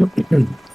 Mm-hmm.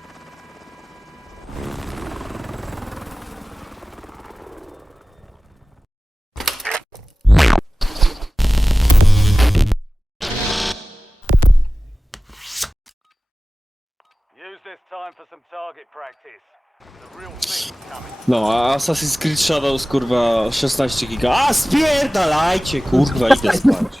No, a Assassin's Creed Shadows, kurwa, 16 giga. A, spierdalajcie, kurwa, idę spać.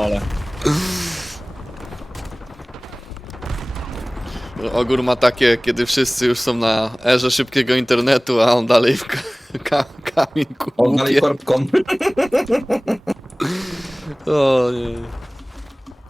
Ale. Ogór ma takie, kiedy wszyscy już są na erze szybkiego internetu, a on dalej w ka ka kamień On dalej korbką. O nie.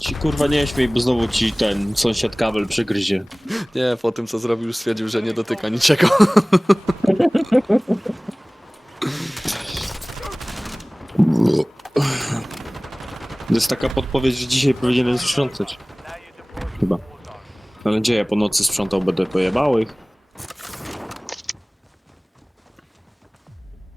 Ci kurwa nie śmiej, bo znowu ci ten sąsiad kabel przegryzie. Nie, po tym co zrobił, stwierdził, że nie dotyka niczego. To jest taka podpowiedź, że dzisiaj powinienem sprzątać. Chyba. Ale gdzie ja po nocy sprzątał, będę pojebałych.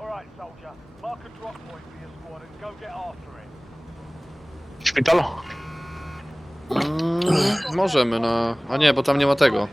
All right, soldier. Mark a drop point for your squad and go get after it. Szpital? Mm, możemy na... A nie, bo tam nie ma tego.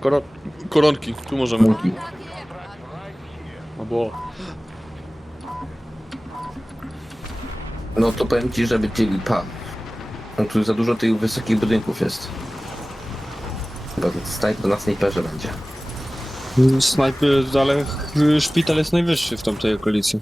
Koro... Koronki, tu możemy. Albo... No to powiem ci, że będzie lipa. No tu za dużo tych wysokich budynków jest. Chyba snajper na snajperze będzie. Snajper, ale szpital jest najwyższy w tamtej okolicy.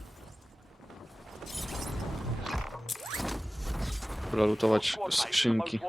Dobra, lutować skrzynki.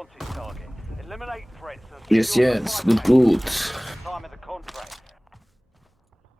Jest, jest, good, good.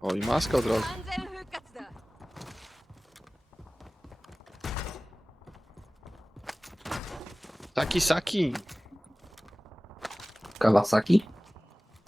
O, i maska od razu. Taki saki. Kawasaki?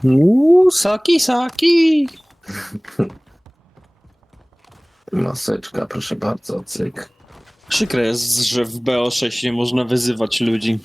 Uuu, saki, saki! Maseczka, proszę bardzo, cyk. Przykre jest, że w BO6 nie można wyzywać ludzi.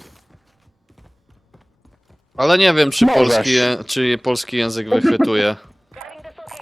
Ale nie wiem, czy Możesz. polski, je- czy polski język wychwytuje.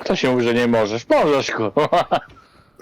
Kto się mówi, że nie możesz? Możesz, kurwa.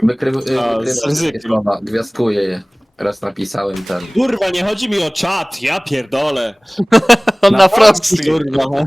Wykryw, A, wykrywa z gwiazdkuję je. Raz napisałem ten. Kurwa, nie chodzi mi o czat, ja pierdolę. On na francuski. Kurwa.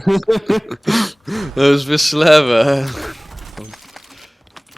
To już.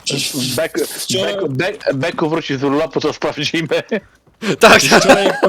Przecież Beku, beku, be, beku wróci z urlopu, to sprawdzimy. Tak, tak. Wczoraj jak,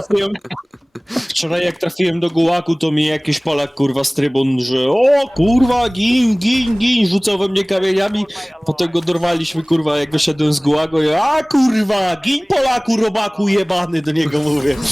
wczoraj jak trafiłem do gułaku, to mi jakiś Polak kurwa z trybun, że o kurwa, gin, gin, gin, rzucał we mnie kamieniami. Potem go dorwaliśmy kurwa, jak wyszedłem z gułagu i a kurwa, gin Polaku, robaku jebany, do niego mówię.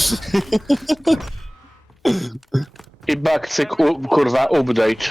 I bakcyk, u, kurwa, update.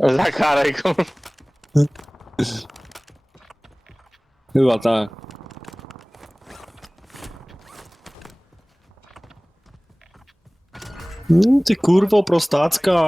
Za karę, kurwa. Chyba tak. Mm, Ty kurwo prostacka.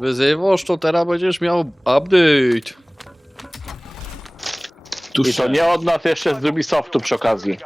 Wyzywasz, to teraz będziesz miał update. I to nie od nas, jeszcze z Ubisoftu przy okazji.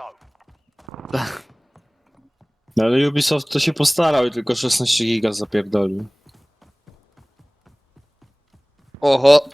No ale Ubisoft to się postarał i tylko 16 giga zapierdolił. Oho.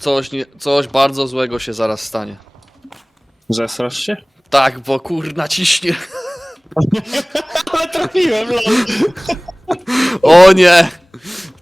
Coś, nie, coś bardzo złego się zaraz stanie. Zesrasz się? Tak, bo kurna ciśnie. Ale trafiłem, lol. O nie!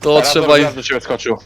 To Teraz trzeba... Teraz do ciebie skoczył.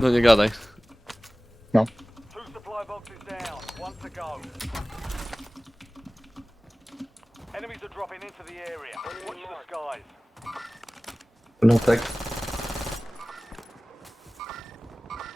No nie gadaj. Two supply boxes down. One to go. Enemies are dropping into the area. Watch the skies. No tak.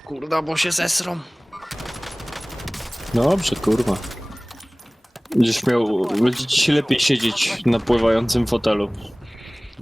Kurda, bo się zesrą. Dobrze, kurwa. Będziesz miał... Będzie ci się lepiej siedzieć na pływającym fotelu.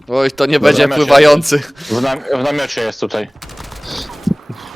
Oj, to nie będzie pływający. W, nam, w namiocie jest tutaj.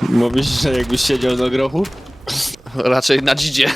Mówisz, że jakbyś siedział na grochu? Raczej na dzidzie.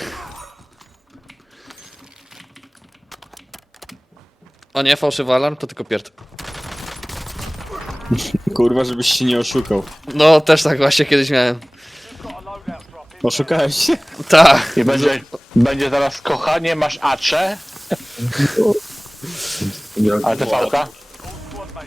A nie, fałszywy alarm to tylko pierd. Kurwa, żebyś się nie oszukał. No, też tak właśnie kiedyś miałem. Oszukałeś się? Tak. I będzie, będzie teraz kochanie, masz acze, ale te fałka.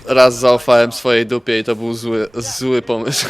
Raz zaufałem swojej dupie i to był zły, zły pomysł.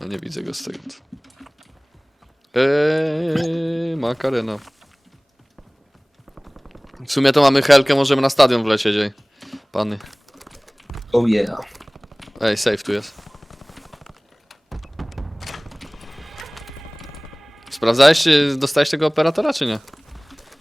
No nie widzę go z tego. Eee, makarena. W sumie to mamy helkę, możemy na stadion wlecieć, ej. Pany. Oh yeah. Ej, safe tu jest. Sprawdzałeś, czy dostałeś tego operatora, czy nie?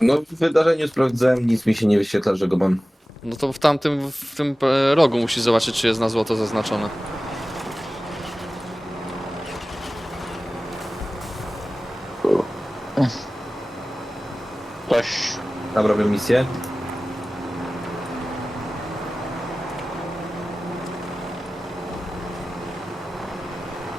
No w wydarzeniu sprawdzałem, nic mi się nie wyświetla, że go mam. No to w tamtym, w tym e, rogu musisz zobaczyć, czy jest na złoto zaznaczone. Ktoś Tam robię misję.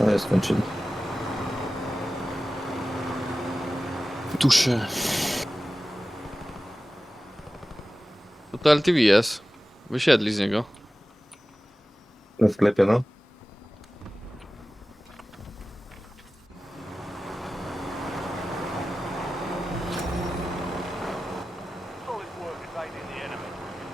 No jest skończyli. Tuszę. To to LTV jest. Wysiedli z niego. Na sklepie, no.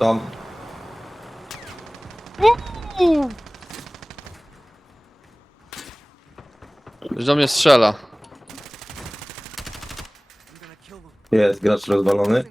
Tam. Już do mnie strzela. Jest, gracz rozwalony.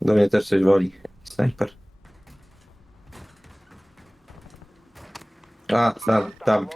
Do mnie też coś woli. Snajper. A, tam, tam.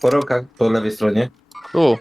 Po rokach, po lewej stronie. Tu.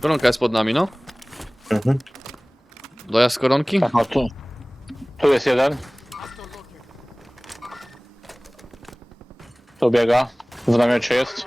Koronka jest pod nami, no. Mhm. Dojazd koronki? O, tu. Tu jest jeden. Tu biega. W namiocie jest.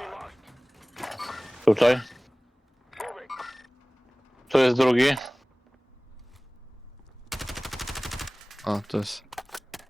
Tutaj. Tu jest drugi. A, to jest...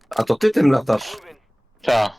A to ty tym latasz. Ta.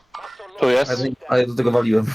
Tu A, jest. a ja do tego waliłem.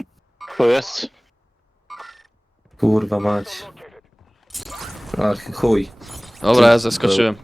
Tu jest. Kurwa mać. Ach, chuj. Dobra, ja zeskoczyłem.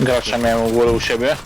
Gracza miałem u góry u siebie.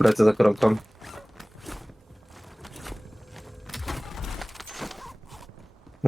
Lecę za koronką.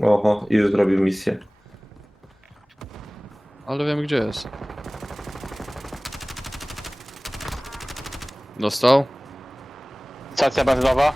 Oho, i już zrobił misję. Ale wiem gdzie jest. Dostał? Stacja benzynowa.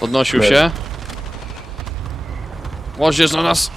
Podnosił Leży. się. Łożesz na nas!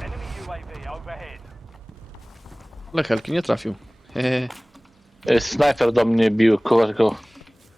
Enemy UAV overhead. Ale helki nie trafił. Hehe. Y, Snajper do mnie bił, kurwa, tylko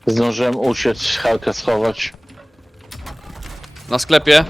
zdążyłem uciec, halkę schować. Na sklepie.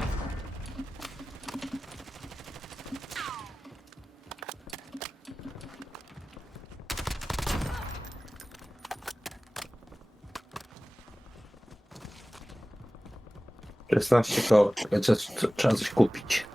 16 koło. Czekaj, Trzeba, trzeba coś kupić.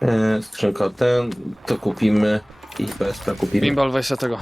Yy, skrzynka ten, to kupimy. I BSP kupimy. Bimbal, weź se tego.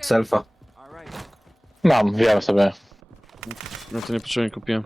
Selfa. Mam, wziąłem sobie. No to niepotrzebnie kupiłem.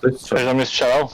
To jest Ktoś strzał. do mnie strzelał?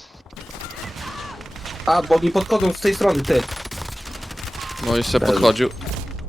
A, bo oni podchodzą z tej strony, ty. No i se Leży. podchodził.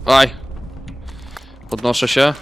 Aj! Podnoszę się.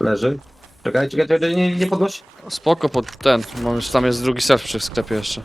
Leży. Czekaj, czekaj, czekaj, nie, nie podnoś. Spoko pod ten. Mam tam jest drugi self przy sklepie jeszcze.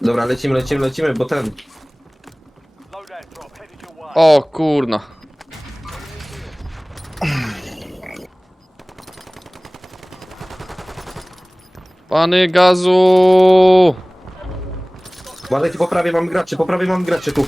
Dobra, lecimy, lecimy, lecimy, bo ten. Loadout drop headed your way. O kurna. Pany gazu! Uważajcie, po prawej mamy graczy, po prawej mamy graczy tu.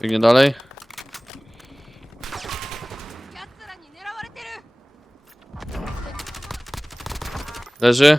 Biegnie dalej. Leży?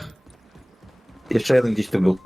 Jeszcze jeden gdzieś tu był.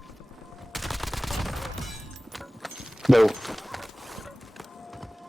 Był.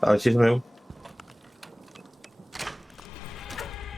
Ale się zmył.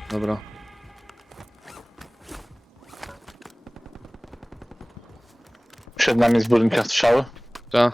Dobra. Przed nami z budynka strzały. Ta.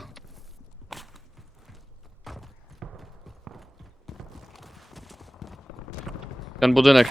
Ten budynek,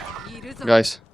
guys.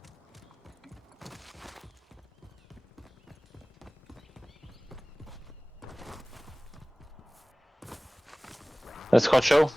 Skoczył.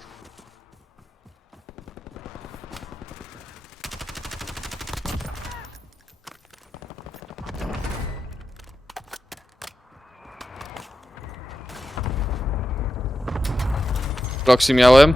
Proxy miałem.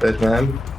Też miałem.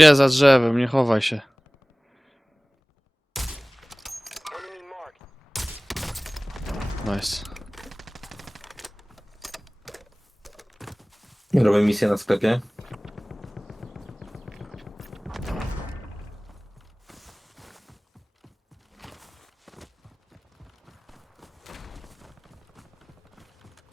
Gdzie za drzewem? Nie chowaj się. Nice. Robię misję na sklepie.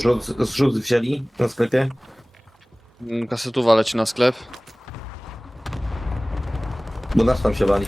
Zrzut, zrzut wzięli na sklepie. Mm, Kasetuwa leci na sklep. Bo nas tam się wali.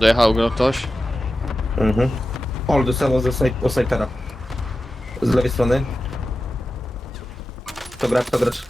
Dojechał go ktoś. Mhm. O, dostało ze snaj- snajpera. Z lewej strony. To gracz, to gracz.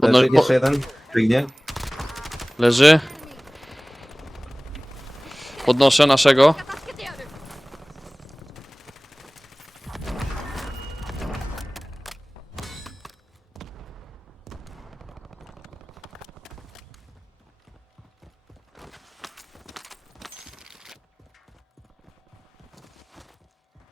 Podno- Leży, jeszcze jeden. Biegnie. Leży. Podnoszę naszego.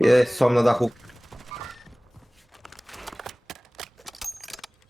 Jest, są na dachu.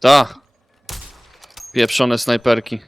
Ta. Pieprzone snajperki.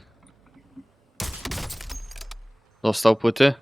Dostał płyty.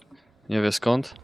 Nie wie skąd.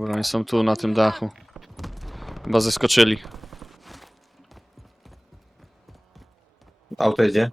Dobra, oni są tu na tym dachu. Chyba zeskoczyli. Auto jedzie.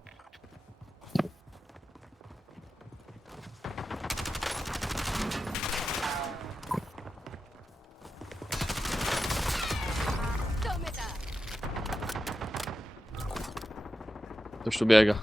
Ktoś tu biega.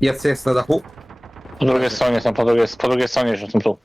Jest, jest na dachu. Po drugiej stronie są, po drugiej, po drugiej stronie że są tu.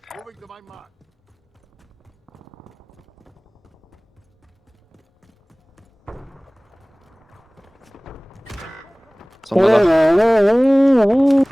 Dachu.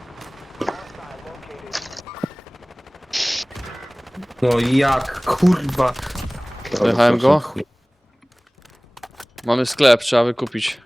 No jak, kurwa. Dojechałem go? Mamy sklep, trzeba wykupić.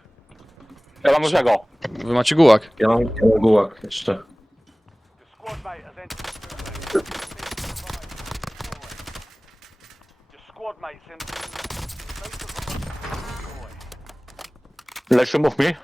Ja mam żego. Wy macie gułak. Ja mam, gułak jeszcze. Lesiu, mów mi.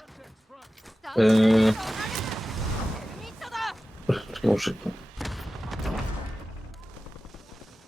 Yy...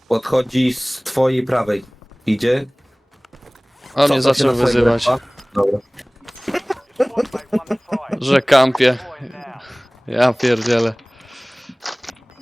Podchodzi z twojej prawej. Idzie. A mnie się zaczął na wyzywać, lewa. Dobra. Że kampie. Ja pierdzielę.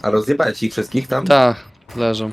A rozjebałeś ich wszystkich tam? Ta, leżą.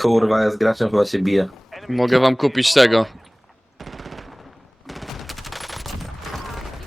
Kurwa, ja z graczem chyba się. Enemy Mogę wam kupić tego.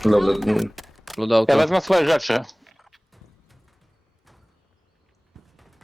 Dobra, mm, Ja Loadouta. wezmę swoje rzeczy.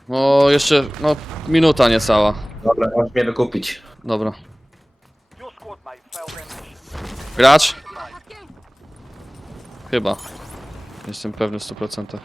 No, jeszcze, no, minuta niecała. Dobra, masz mnie wykupić. Dobra. Your squad mate failed their mission. Gracz? Chyba. Jestem pewny w 100%.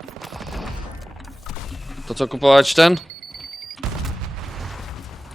To co, kupować ten?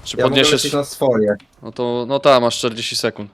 Czy Ja mogę podniesiesz? lecieć na swoje. No to, no ta, masz 40 sekund.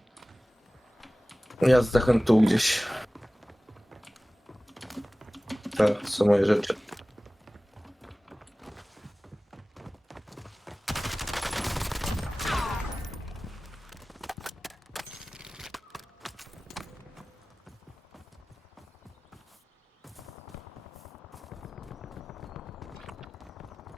Ja zdechnę tu gdzieś. Tak, są moje rzeczy.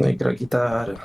No i gra gitary.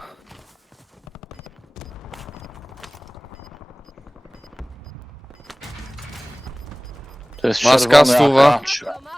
Jest Maska, czerwony stuwa.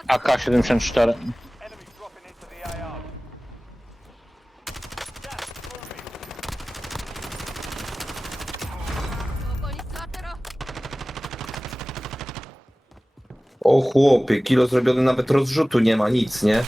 AK, AK-74. Enemies dropping into the AR. O chłopie, kilo zrobiony nawet rozrzutu nie ma, nic, nie?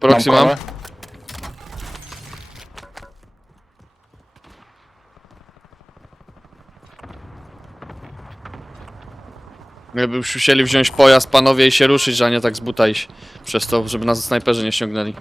Proxy mam? kawę. Jakbyśmy chcieli wziąć pojazd, panowie, i się ruszyć, a nie tak z buta iść. Przez to, żeby nas snajperzy nie ściągnęli.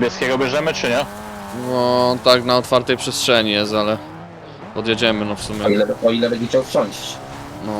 Niebieskiego bierzemy, czy nie? No, tak na otwartej przestrzeni jest, ale... Podjedziemy, no w O sumie. ile, o ile będzie chciał wsiąść. No.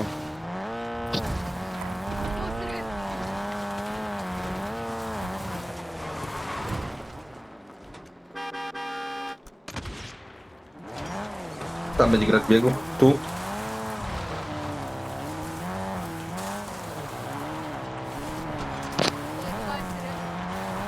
Tam będzie grać biegu. Tu.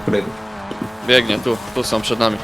Biegu. Biegnie, tu, tu są przed nami.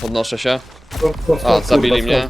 Podnoszę się. A, zabili mnie.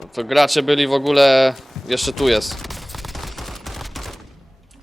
No To gracze byli w ogóle... Jeszcze tu jest.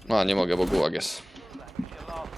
No, nie mogę, bo gułag jest.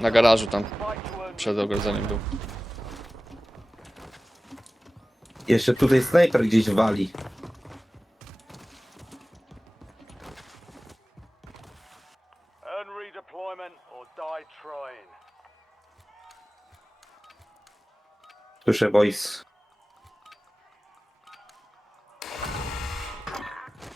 Na garażu tam, przed ogrodzeniem był. Jeszcze tutaj snajper gdzieś wali. Słyszę voice.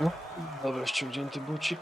Redeployment. Dobra, ściągnięty bucik.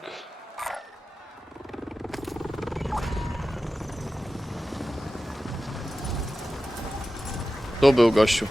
Tu był gościu.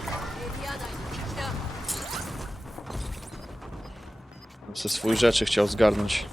Se swój rzeczy chciał zgarnąć.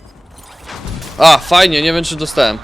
A, fajnie, nie wiem czy dostałem.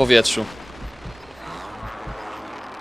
Powietrzu.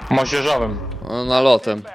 Moździerzowym. No, nalotem. Zone.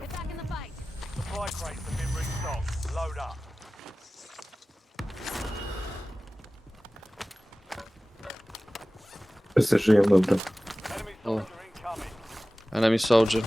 Get back in the fight. Supply crates have been restocked. Load up. Wszyscy żyją, dobra. Enemy soldier incoming. Enemy soldier.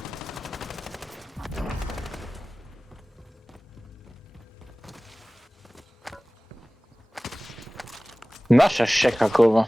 Nasza sieka, kurwa.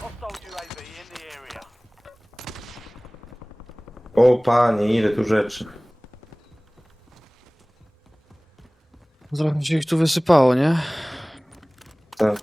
Hostile UAV in the area. O panie, ile tu rzeczy. Trochę się ich tu wysypało, nie? Tak.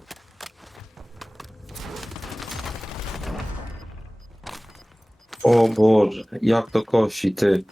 O Boże, jak to kosi, ty.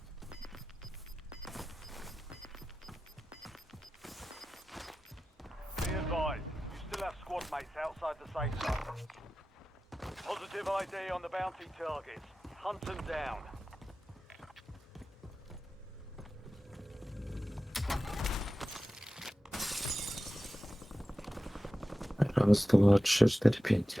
2, 3, 4, 5.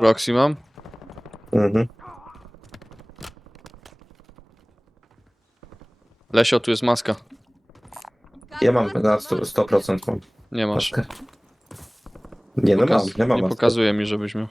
Roxy mam? Mhm. Lesio, tu jest maska. Ja mam na 100%, 100% mam Nie masz. maskę. Nie, no mam, Nie, ja mam nie maskę. pokazuje mi, żebyś miał.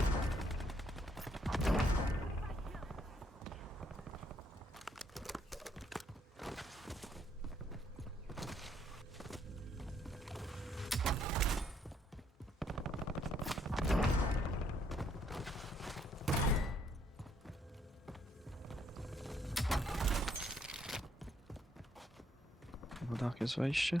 Jest wejście?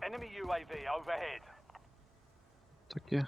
Enemy UAV overhead. Takie.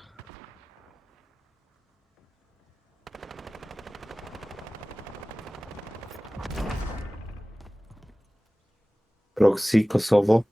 Proxy, Kosowo.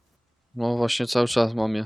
No właśnie cały czas mam je.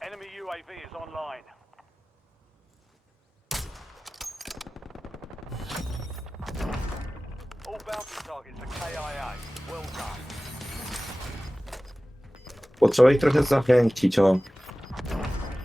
Enemy UAV is online. Bo trzeba ich trochę zachęcić, o.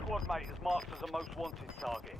Squad mate is marked as a most wanted target.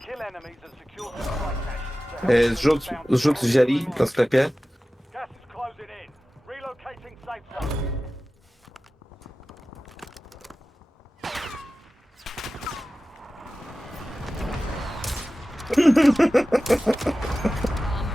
Kill enemies and secure the strike caches to E, help Zrzut, bounty zrzut wzięli na sklepie. Gas is closing in. Relocating safe zone.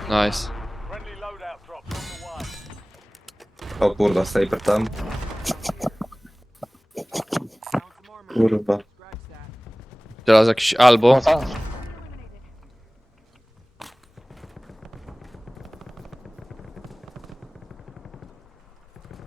Nice. Friendly loadout drops on the way. O kurwa, sniper tam. Kurwa. Teraz jakiś albo. No tam,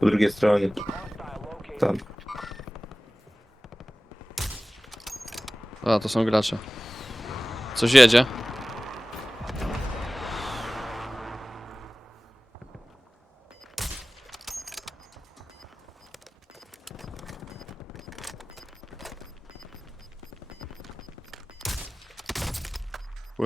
Po drugiej stronie. Tam. A, to są gracze. Coś jedzie. Płyty. to są. The safe zone. You're losing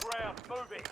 ground. Move it.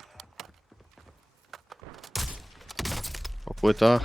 Po płytach.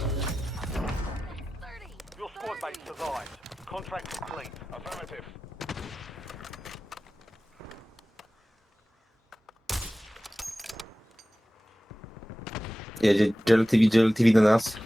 Jedzie Gel TV, Gel TV do nas.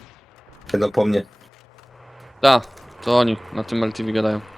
Jedno po mnie. Da, to oni na tym LTV gadają.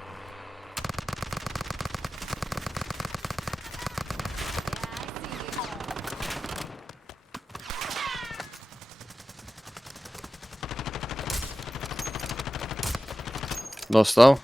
Dostał.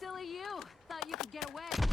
Silly you. Thought you could get away.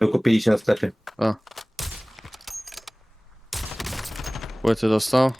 Wykupili się na sklepie. A. Płyty dostał.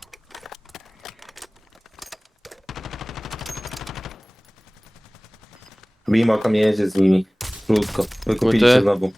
Mimo tam jedzie z nimi. Krótko. Wykupili Kurde. się znowu.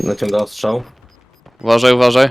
Naciąga ostrzał. Uważaj, uważaj.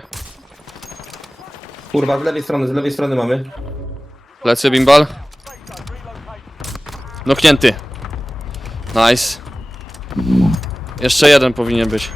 Kurwa, z lewej strony, z lewej strony mamy. Plecy bimbal. Noknięty. Nice. Jeszcze jeden powinien być.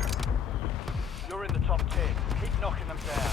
You're in the top 10. Keep knocking them down.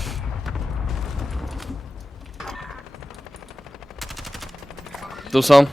Tu są.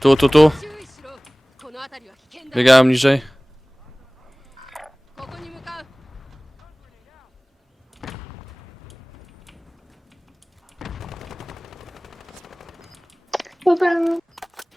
Tu, tu, tu. 注意しろ。この辺りは危険だ。 Biegają niżej.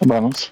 Dobranoc.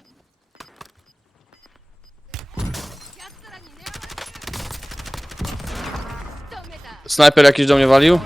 Snajper jakiś do mnie walił?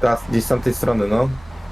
Teraz gdzieś z tamtej strony, no.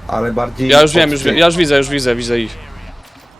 Ale bardziej... Ja już wiem, już, wiem, ja już widzę, już widzę, widzę ich.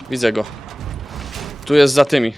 Widzę go. Tu jest za tymi.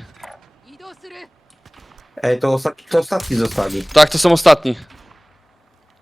Ej, to, ostatni, to ostatni zostali. Tak, to są ostatni.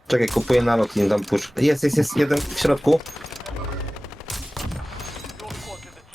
Czekaj, kupuję nalot, nie dam push. Jest, jest, jest, jeden w środku.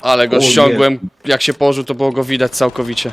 Ale go O, ściągłem. Jak się położył, to było go widać całkowicie.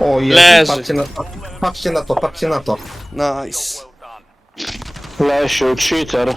O, Leży. jest. Patrzcie na, patrzcie na to, patrzcie na to. Nice. Lesiu, cheater.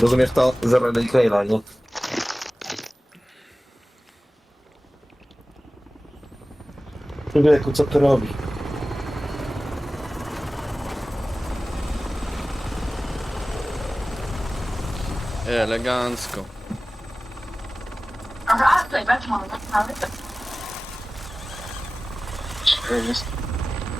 Rozumiesz to? Zero Traila, nie? Człowieku, co to robi? Elegancko. Aha, tutaj będzie mamy mamy.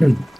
Mm-hmm.